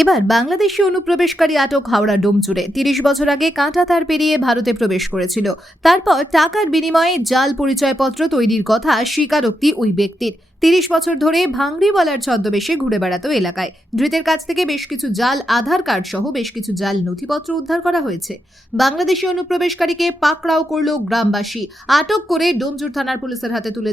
এবার বাংলাদেশি অনুপ্রবেশকারী আটক হাওড়া ডোমচুরে তিরিশ বছর আগে কাঁটা তার পেরিয়ে ভারতে প্রবেশ করেছিল। তারপর টাকার বিনিময়ে জাল পরিচয়পত্র তৈরির কথা স্বীকারোক্তি ওই ব্যক্তির। তিরিশ বছর ধরে ভাঙড়িওয়ালার ছদ্মবেশে ঘুরে বেড়াতো এলাকায়। ধৃতের কাছ থেকে বেশ কিছু জাল, আধার কার্ড সহ বেশ কিছু জাল নথিপত্র উদ্ধার করা হয়েছে। বাংলাদেশি অনুপ্রবেশকারীকে পাকড়াও করল গ্রামবাসী। আটক করে ডোমজুর থানার পুলিশের হাতে তুলে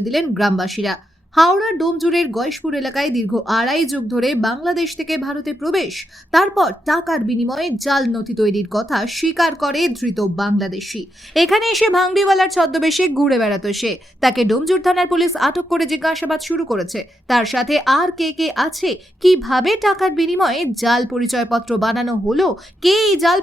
দিলেন গ্রামবাসীরা। হাওড়ার ডোমজুরের গয়েশপুর এলাকায় দীর্ঘ আড়াই যুগ ধরে বাংলাদেশ থেকে ভারতে প্রবেশ, তারপর টাকার বিনিময়ে জাল নথি তৈরির কথা স্বীকার করে ধৃত বাংলাদেশি। এখানে এসে ভাঙড়িওয়ালার ছদ্মবেশে ঘুরে বেড়াতো সে। তাকে ডোমজুর থানার পুলিশ আটক করে জিজ্ঞাসাবাদ শুরু করেছে। তার সাথে আর কে কে আছে? কীভাবে টাকার বিনিময়ে জাল পরিচয়পত্র বানানো হলো? কে এই জাল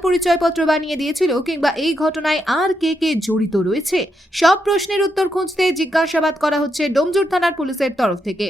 পরিচয়পত্র বানিয়ে দিয়েছিল? কিংবা এই ঘটনায় আর কে কে জড়িত রয়েছে? সব প্রশ্নের উত্তর খুঁজতে জিজ্ঞাসাবাদ করা হচ্ছে ডোমজুর থানার পুলিশের তরফ থেকে।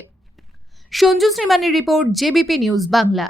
সঞ্জু শ্রীমানের রিপোর্ট জেবিপি নিউজ বাংলা।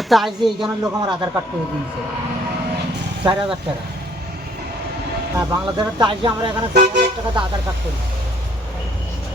একটা আইসি এইখানের লোক আমার আধার কার্ড করে দিয়েছে। চার হাজার টাকা। হ্যাঁ বাংলাদেশের তো আইসি আমরা এখানে চার হাজার টাকাতে আধার কার্ড করি।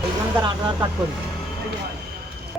এইখানকার আধার কার্ড করি।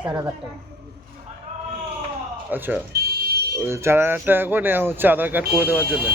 চার হাজার টাকা। আচ্ছা চার হাজার টাকা করে নেওয়া হচ্ছে আধার কার্ড করে দেওয়ার জন্য।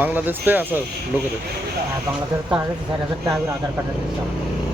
বাংলাদেশ থেকে আসার লোকেদের? হ্যাঁ তো হাজার টাকা করে আধার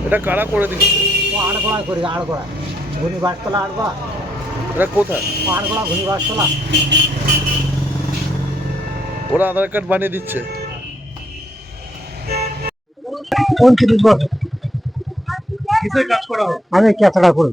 এটা কারা করে দিচ্ছে? ও আড়গোড়ায় করি আড়গোড়া ঘুনি বাসতলা আড়গোড়া এটা কোথায়? আড়গোড়া ঘুনি বাসতলা ওরা আধার কার্ড বানিয়ে দিচ্ছে। উনত্রিশ বছর কিসের কাজ করা হয়? আমি করি।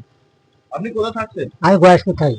আপনি কোথায় থাকছেন আমি গয়েশপুর থাকি।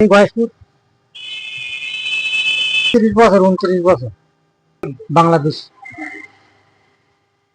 আমি গয়েশপুর তিরিশ বছর উনত্রিশ বছর। বাংলাদেশ।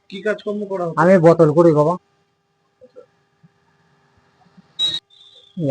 কি কাজকর্ম করা আমি বোতল করি বাবা।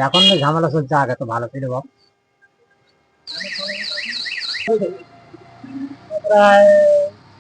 এখন তো ঝামেলা চলছে আগে তো ভালো ছিল বাবা।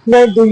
প্রায় দুই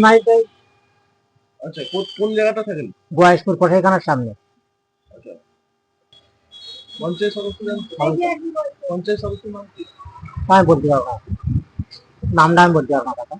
আচ্ছা কোন জায়গাটা থাকেন? সামনে। পঞ্চায়েত সদস্য পঞ্চায়েত। সদস্য নাম কি? আমি বলতে পারব নামটা আমি বলতে পারব না দাদা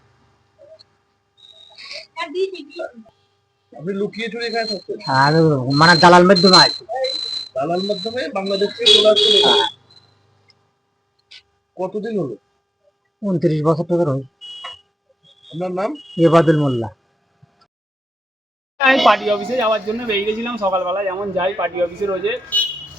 আপনি লুকিয়ে চুরি এখানে হ্যাঁ, আমি মানে দালাল মাধ্যমে আছি। দালাল মাধ্যমে বাংলাদেশ থেকে চলে আসছেন এখানে। কতদিন হলো? উনত্রিশ বছর থেকে রয়েছে। আপনার নাম? এবাদুল মোল্লা। আমি পার্টি অফিসে যাওয়ার জন্য বেরিয়ে গেছিলাম সকালবেলা। যেমন যাই পার্টি অফিসে রোজে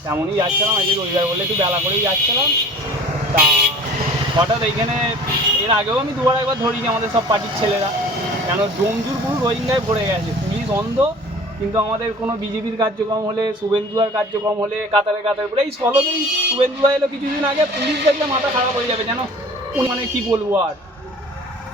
তেমনই যাচ্ছিলাম। আজকে রবিবার বলে একটু বেলা করেই যাচ্ছিলাম। তা হঠাৎ এইখানে এর আগেও আমি দুবার একবার ধরিনি আমাদের সব পার্টির ছেলেরা। কেন? ডোমজুর পুরো রোহিঙ্গায় ভরে গেছে। পুলিশ অন্ধ, কিন্তু আমাদের কোনো বিজেপির কার্যক্রম হলে, শুভেন্দুয়ার কার্যক্রম হলে, কাতারে কাতারে পরে এই সলবেই শুভেন্দুয়া এলো কিছুদিন আগে, পুলিশ দেখলে মাথা খারাপ হয়ে যাবে। উনি মানে কি বলব আর?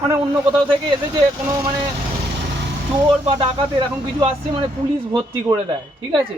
মানে অন্য কোথাও থেকে এসেছে, কোনো মানে চোর বা ডাকাত, এরকম কিছু আসছে মানে পুলিশ ভর্তি করে দেয়। ঠিক আছে?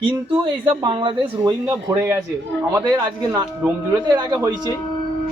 কিন্তু এইসব বাংলাদেশ রোহিঙ্গা ভরে গেছে। আমাদের আজকে না ডোমজুড়েতে এর আগে হয়েছে।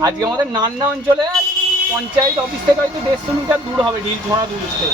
আজকে আমাদের নান্না অঞ্চলে পঞ্চায়েত অফিস থেকে হয়তো দেড়শো মিটার দূর হবে ঢিল ঝোড়া দূর থেকে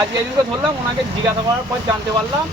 আজকে এদিকে ধরলাম, ওনাকে জিজ্ঞাসা করার পর জানতে পারলাম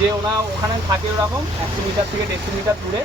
যে ওনা ওখানে থাকে ওরকম, একশো মিটার থেকে দেড়শো মিটার দূরে।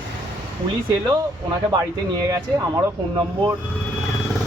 পুলিশ এলো, ওনাকে বাড়িতে নিয়ে গেছে। আমারও ফোন নম্বর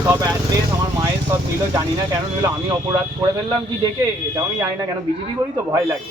সব অ্যাড্রেস আমার মায়ের সব নিল জানি না কেন। নিল আমি অপরাধ করে ফেললাম কি ডেকে এটা আমি জানি না কেন। বিজেপি করি তো ভয় লাগে।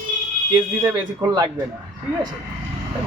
কেস দিতে বেশিক্ষণ লাগবে না। ঠিক আছে?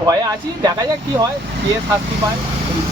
ভয়ে আছি, দেখা যাক কি হয়, কে শাস্তি পায়।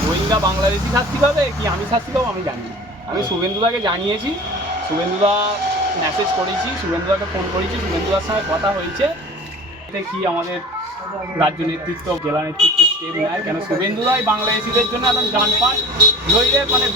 রোহিঙ্গা বাংলাদেশি শাস্তি পাবে, কি আমি শাস্তি পাবো, আমি জানি না। আমি শুভেন্দুদাকে জানিয়েছি, শুভেন্দুদা মেসেজ করেছি, শুভেন্দুদাকে ফোন করেছি, শুভেন্দুদার সঙ্গে কথা হয়েছে। এতে কি আমাদের রাজ্য নেতৃত্ব, জেলা নেতৃত্ব স্টেপ নেয়? কেন শুভেন্দুদাই বাংলাদেশিদের জন্য একদম গান পান নইলে মানে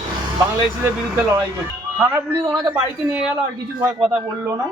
বাংলাদেশিদের বিরুদ্ধে লড়াই করছে। থানা পুলিশ ওনাকে বাড়িতে নিয়ে গেল, আর কিছু ভয় কথা বলল না।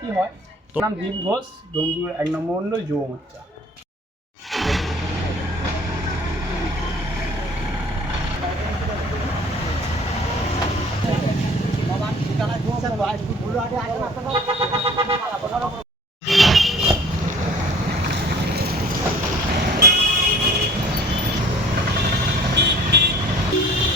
কি হয়? নাম দীপ ঘোষ ডোমজুর এক নম্বর মন্ডল যুব মোর্চা।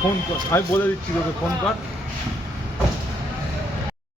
ফোন কর। আমি বলে দিচ্ছি তোকে ফোন কর।